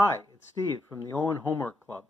Hi, it's Steve from the Owen Homework Club,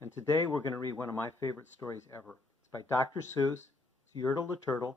and today we're going to read one of my favorite stories ever. It's by Dr. Seuss, it's Yertle the Turtle,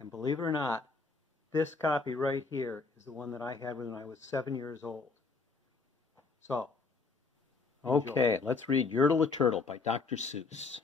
and believe it or not, this copy right here is the one that I had when I was seven years old. So, enjoy. Okay, let's read Yertle the Turtle by Dr. Seuss.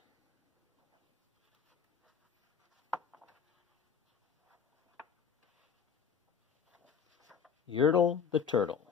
Yertle the Turtle.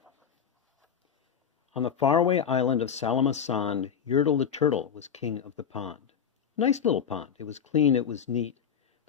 On the faraway island of Sala-ma-Sond, Yertle the Turtle was king of the pond. Nice little pond. It was clean, it was neat.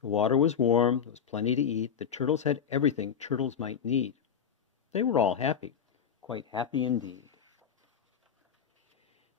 The water was warm, there was plenty to eat. The turtles had everything turtles might need. They were all happy, quite happy indeed.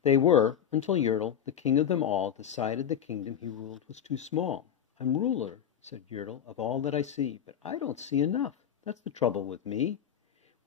They were, until Yertle, the king of them all, decided the kingdom he ruled was too small. I'm ruler, said Yertle, of all that I see, but I don't see enough. That's the trouble with me.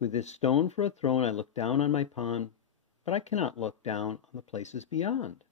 With this stone for a throne I look down on my pond, but I cannot look down on the places beyond.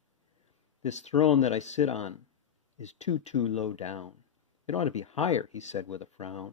This throne that I sit on is too, too low down. It ought to be higher, he said with a frown.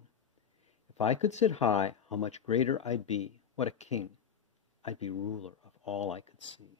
If I could sit high, how much greater I'd be. What a king! I'd be ruler of all I could see.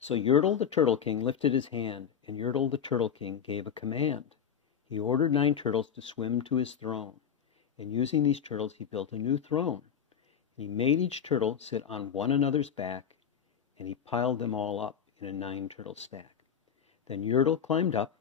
So Yertle the Turtle King lifted his hand, and Yertle the Turtle King gave a command. He ordered nine turtles to swim to his throne and using these turtles he built a new throne. He made each turtle sit on one another's back, and he piled them all up in a nine turtle stack. Then Yertle climbed up,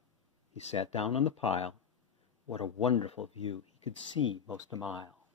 he sat down on the pile. What a wonderful view! He could see most a mile.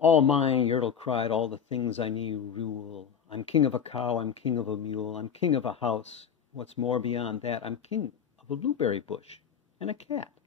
All mine, Yertle cried, all the things I need rule. I'm king of a cow, I'm king of a mule, I'm king of a house. What's more beyond that, I'm king of a blueberry bush and a cat.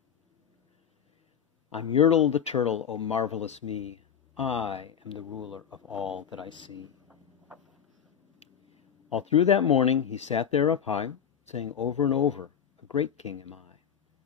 I'm Yertle the Turtle, O marvelous me! I am the ruler of all that I see. All through that morning he sat there up high, saying over and over, A great king am I,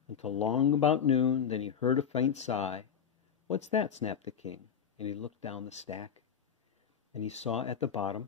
until long about noon, then he heard a faint sigh. What's that? snapped the king, and he looked down the stack, and he saw at the bottom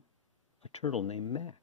a turtle named Mac.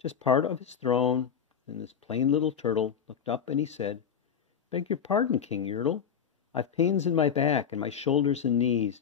Just part of his throne, and this plain little turtle looked up and he said, Beg your pardon, King Yertle, I've pains in my back and my shoulders and knees.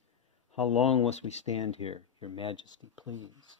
How long must we stand here, your majesty, please?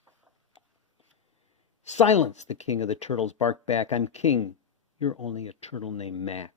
Silence, the king of the turtles barked back. I'm king. You're only a turtle named Mac.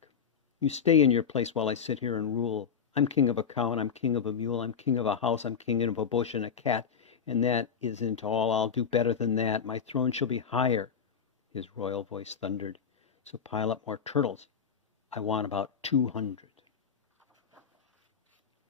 You stay in your place while I sit here and rule. I'm king of a cow and I'm king of a mule. I'm king of a house. I'm king of a bush and a cat. And that isn't all. I'll do better than that. My throne shall be higher. His royal voice thundered. So pile up more turtles. I want about two hundred.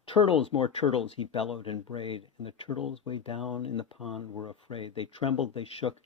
Turtles, more turtles, he bellowed and brayed, and the turtles way down in the pond were afraid. They trembled, they shook,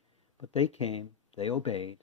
but they came, they obeyed.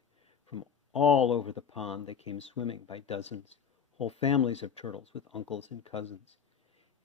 From all over the pond they came swimming by dozens, whole families of turtles with uncles and cousins.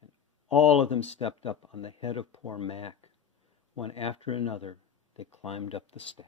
And all of them stepped up on the head of poor Mac. One after another, they climbed up the stack.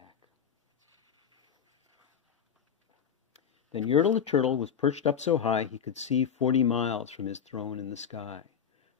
Then Yertle the Turtle was perched up so high he could see forty miles from his throne in the sky.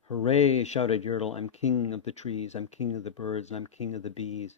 Hooray, shouted Yertle, I'm king of the trees, I'm king of the birds, I'm king of the bees.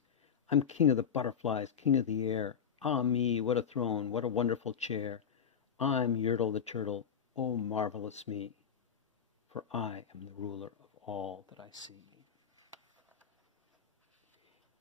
I'm king of the butterflies, king of the air. Ah me, what a throne, what a wonderful chair. I'm Yertle the turtle, oh marvelous me, for I am the ruler of all that I see.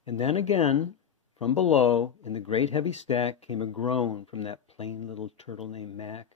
And then again, from below, in the great heavy stack, came a groan from that plain little turtle named Mac.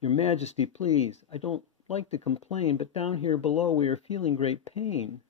Your Majesty, please, I don't like to complain, but down here below we are feeling great pain.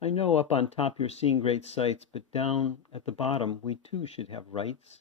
I know up on top you're seeing great sights, but down at the bottom we too should have rights.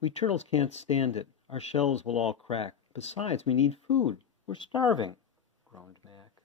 We turtles can't stand it. Our shells will all crack. Besides, we need food. We're starving, groaned Mac.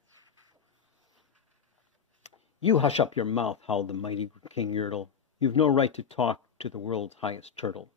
You hush up your mouth, howled the mighty King Yertle. You've no right to talk to the world's highest turtle.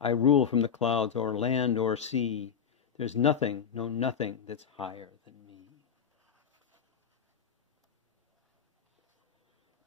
I rule from the clouds o'er land or sea. There's nothing, no nothing, that's higher than me.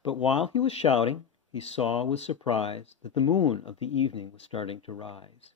But while he was shouting, he saw with surprise that the moon of the evening was starting to rise,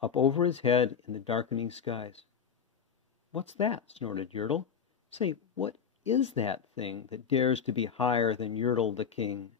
up over his head in the darkening skies. What's that? snorted Yertle. Say, what is that thing that dares to be higher than Yertle the king?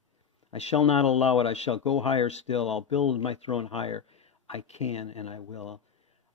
I shall not allow it. I shall go higher still. I'll build my throne higher. I can and I will.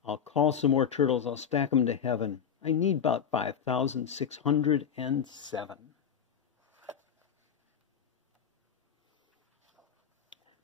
I'll call some more turtles, I'll stack 'em to heaven. I need about 5,607.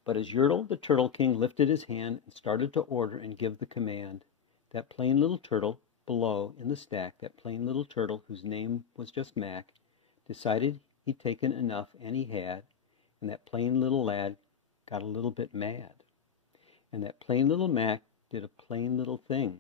But as Yertle the Turtle King lifted his hand and started to order and give the command, that plain little turtle below in the stack, that plain little turtle whose name was just Mac, decided he'd taken enough and he had, and that plain little lad got a little bit mad. And that plain little Mac did a plain little thing.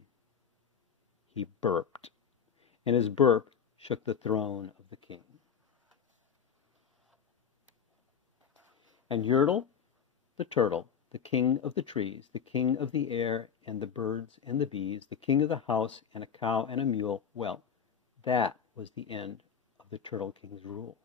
He burped, and his burp shook the throne of the king. And Yertle the turtle, the king of the trees, the king of the air and the birds and the bees, the king of the house and a cow and a mule, well, that was the end of the Turtle King's rule.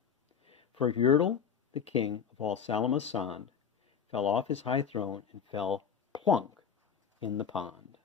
For Yertle, the king of all Sala-ma-Sond, fell off his high throne and fell plunk in the pond.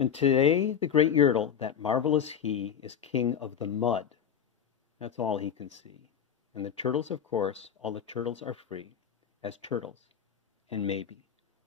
And today the great Yertle, that marvelous he, is king of the mud that's all he can see. And the turtles, of course, all the turtles are free, as turtles, and maybe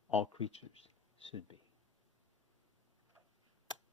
all creatures should be.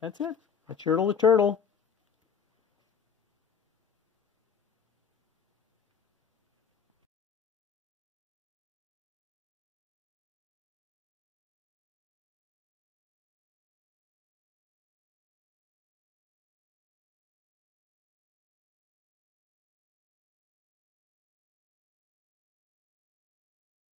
That's it. That's turtle, the Turtle.